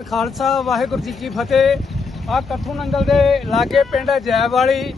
ਖਾਲਸਾ, ਵਾਹਿਗੁਰੂ ਜੀ ਕੀ ਫਤਿਹ। ਆ ਕੱਥੂ ਨੰਗਲ ਦੇ ਲਾਗੇ ਪਿੰਡ ਜੈਵਾਲੀ।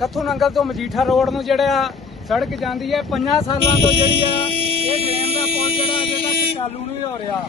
ਕੱਥੂ ਨੰਗਲ ਤੋਂ ਮਜੀਠਾ ਰੋਡ ਨੂੰ ਜਿਹੜਾ ਸੜਕ ਜਾਂਦੀ ਹੈ। ਪੰਜਾਂ ਸਾਲਾਂ ਤੋਂ ਜਿਹੜੀ ਆ, ਇਹ ਟ੍ਰੇਨ ਦਾ ਪੁਲ ਜਿਹੜਾ ਅਜੇ ਤੱਕ ਚਾਲੂ ਨਹੀਂ ਹੋ ਰਿਹਾ।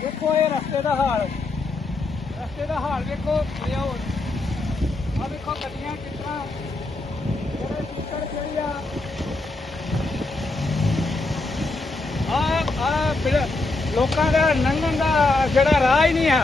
ਦੇਖੋ ਇਹ ਰਸਤੇ ਦਾ ਹਾਲ। ਰਸਤੇ ਦਾ ਹਾਲ ਦੇਖੋ ਲਿਆਓ। ਆ ਦੇਖੋ ਗੱਡੀਆਂ ਕਿਸ ਤਰ੍ਹਾਂ ਜਿਹੜੇ ਟਿਕਟ ਜਿਹੜੀ ਆ। ਆ ਆ ਲੋਕਾਂ ਦਾ ਲੰਘਣ ਦਾ ਜਿਹੜਾ ਰਾਹ ਹੀ ਨਹੀਂ ਆ।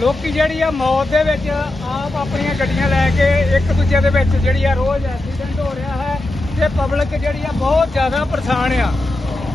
ਲੋਕੀ ਜਿਹੜੀ ਆ ਮੌਤ ਦੇ ਵਿੱਚ ਆਪ ਆਪਣੀਆਂ ਗੱਡੀਆਂ ਲੈ ਕੇ ਇੱਕ ਦੂਜੇ ਦੇ ਵਿੱਚ ਜਿਹੜੀ ਆ ਰੋਜ਼ ਐਕਸੀਡੈਂਟ ਹੋ ਰਿਹਾ ਹੈ ਤੇ ਪਬਲਿਕ ਜਿਹੜੀ ਆ ਬਹੁਤ ਜ਼ਿਆਦਾ ਪਰੇਸ਼ਾਨ ਆ।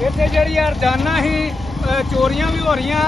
ਇੱਥੇ ਜਿਹੜੀ ਆ ਰੋਜ਼ਾਨਾ ਹੀ ਚੋਰੀਆਂ ਵੀ ਹੋ ਰਹੀਆਂ।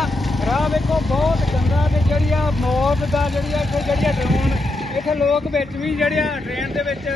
ਰਾਹ ਵੇਖੋ, ਬਹੁਤ ਗੰਦਾ ਤੇ ਜਿਹੜੀ ਆ ਮੌਤ ਦਾ ਜਿਹੜੀ ਆ ਇੱਥੇ ਜਿਹੜੀ ਆ ਡਰੋਨ ਇੱਥੇ ਲੋਕ ਵਿੱਚ ਵੀ ਜਿਹੜੇ ਆ ਟ੍ਰੇਨ ਦੇ ਵਿੱਚ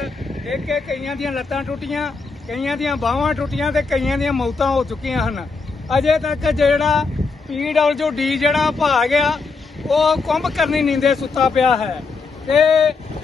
ਦੇਖ ਕੇ ਕਈਆਂ ਦੀਆਂ ਲੱਤਾਂ ਟੁੱਟੀਆਂ, ਕਈਆਂ ਦੀਆਂ ਬਾਹਾਂ ਟੁੱਟੀਆਂ ਤੇ ਕਈਆਂ ਦੀਆਂ ਮੌਤਾਂ ਹੋ ਚੁੱਕੀਆਂ ਹਨ। ਅਜੇ ਤੱਕ ਜਿਹੜਾ ਪੀਡਬਲਯੂ ਡੀ ਜਿਹੜਾ ਭਾਗ ਗਿਆ ਉਹ ਕੁੰਭ ਕਰਨੀ ਨੀਂਦੇ ਸੁੱਤਾ ਪਿਆ ਹੈ। ਤੇ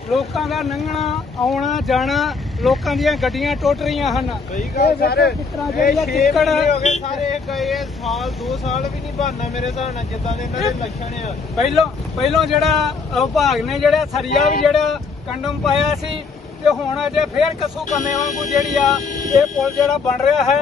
ਲੋਕਾਂ ਦਾ ਲੰਘਣਾ ਆਉਣਾ ਜਾਣਾ ਲੋਕਾਂ ਦੀਆਂ ਗੱਡੀਆਂ ਟੁੱਟ ਰਹੀਆਂ ਹਨ। ਸਹੀ ਇਹ ਗੱਲ ਵੇਖੋ ਸਰ। ਕਿਸ ਤਰ੍ਹਾਂ ਇਹ ਜਿਹੜੀ ਆ ਛੇ ਚਿੱਕੜ ਮਹੀਨੇ ਹੋ ਗਏ ਸਾਰੇ ਗਏ ਸਾਲ 2 ਸਾਲ ਵੀ ਨਹੀਂ ਬਹਾਨਾ ਮੇਰੇ ਹਿਸਾਬ ਨਾਲ ਜਿੱਦਾਂ ਦੇ ਇਹਨਾਂ ਦੇ ਲੱਛਣ ਆ। ਪਹਿਲੋਂ ਪਹਿਲੋਂ ਜਿਹੜਾ ਵਿਭਾਗ ਨੇ ਜਿਹੜਾ ਸਰੀਆ ਵੀ ਜਿਹੜਾ ਕੰਡਮ ਪਾਇਆ ਸੀ ਤੇ ਹੁਣ ਅਜੇ ਫੇਰ ਕੱਸੂ ਕੰਮੇ ਵਾਂਗੂ ਜਿਹੜੀ ਆ ਇਹ ਪੁਲ ਜਿਹੜਾ ਬਣ ਰਿਹਾ ਹੈ।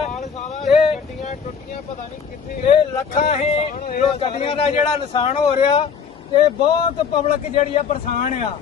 ਇਹ ਗੱਡੀਆਂ ਟੁੱਟੀਆਂ ਪਤਾ ਨਹੀਂ ਕਿੱਥੇ ਇਹ ਲੱਖਾਂ ਹੀ ਇਹ ਗੱਡੀਆਂ ਦਾ ਜਿਹੜਾ ਨੁਕਸਾਨ ਹੋ ਰਿਹਾ ਤੇ ਬਹੁਤ ਪਬਲਿਕ ਜਿਹੜੀ ਆ ਪਰੇਸ਼ਾਨ ਆ।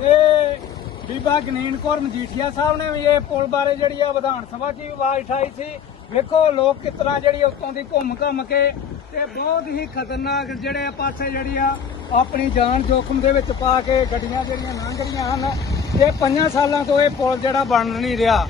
ਤੇ ਬੀਬਾ ਗਨੀਨ ਕੌਰ ਮਜੀਠੀਆ ਸਾਹਿਬ ਨੇ ਵੀ ਇਹ ਪੁਲ ਬਾਰੇ ਜਿਹੜੀ ਆ ਵਿਧਾਨ ਸਭਾ 'ਚ ਵੀ ਆਵਾਜ਼ ਉਠਾਈ ਸੀ। ਵੇਖੋ ਲੋਕ ਤਰ੍ਹਾਂ ਜਿਹੜੀ ਉੱਤੋਂ ਦੀ ਘੁੰਮ ਘੰਮ ਕੇ ਤੇ ਬਹੁਤ ਹੀ ਖਤਰਨਾਕ ਜਿਹੜੇ ਪਾਸੇ ਜਿਹੜੀ ਆ ਆਪਣੀ ਜਾਨ ਜੋਖਮ ਦੇ ਵਿੱਚ ਪਾ ਕੇ ਗੱਡੀਆਂ ਜਿਹੜੀਆਂ ਲੰਘ ਰਹੀਆਂ ਹਨ। ਇਹ ਪੰਜਾਂ ਸਾਲਾਂ ਤੋਂ ਇਹ ਪੁਲ ਜਿਹੜਾ ਬਣ ਨਹੀਂ ਰਿਹਾ।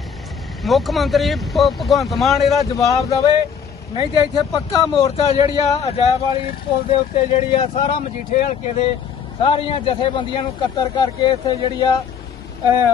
ਮੁੱਖ ਮੰਤਰੀ ਭਗਵੰਤ ਮਾਨ ਇਹਦਾ ਜਵਾਬ ਦੇਵੇ। ਨਹੀਂ ਤੇ ਇੱਥੇ ਪੱਕਾ ਮੋਰਚਾ ਜਿਹੜੀ ਆ, ਅਜਾਇਬ ਵਾਲੀ ਪੁਲ ਦੇ ਉੱਤੇ ਜਿਹੜੀ ਆ, ਸਾਰਾ ਮਜੀਠੇ ਹਲਕੇ ਦੇ ਸਾਰੀਆਂ ਜਥੇਬੰਦੀਆਂ ਨੂੰ ਇਕੱਤਰ ਕਰਕੇ ਇੱਥੇ ਜਿਹੜੀ ਆ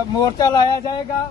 ਮੋਰਚਾ ਲਾਇਆ ਜਾਏਗਾ।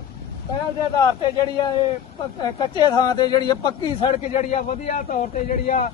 ਪਹਿਲ ਦੇ ਆਧਾਰ ਤੇ ਜਿਹੜੀ ਆ, ਇਹ ਕੱਚੇ ਥਾਂ ਤੇ ਜਿਹੜੀ ਆ, ਪੱਕੀ ਸੜਕ ਜਿਹੜੀ ਆ, ਵਧੀਆ ਤੌਰ ਤੇ ਜਿਹੜੀ ਆ,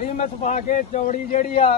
ਰੀਮਸ ਪਾ ਕੇ ਚੌੜੀ ਜਿਹੜੀ ਆ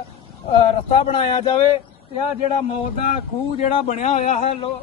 ਰਸਤਾ ਬਣਾਇਆ ਜਾਵੇ। ਤੇ ਆ ਜਿਹੜਾ ਮੌਤ ਦਾ ਖੂਹ ਜਿਹੜਾ ਬਣਿਆ ਹੋਇਆ ਹੈ, ਲੋ-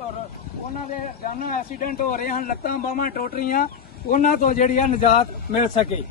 ਉਹਨਾਂ ਦੇ ਜਾਨਾਂ ਐਕਸੀਡੈਂਟ ਹੋ ਰਹੇ ਹਨ, ਲੱਤਾਂ ਬਾਹਾਂ ਟੁੱਟ ਰਹੀਆਂ, ਉਹਨਾਂ ਤੋਂ ਜਿਹੜੀ ਆ ਨਿਜਾਤ ਮਿਲ ਸਕੇ।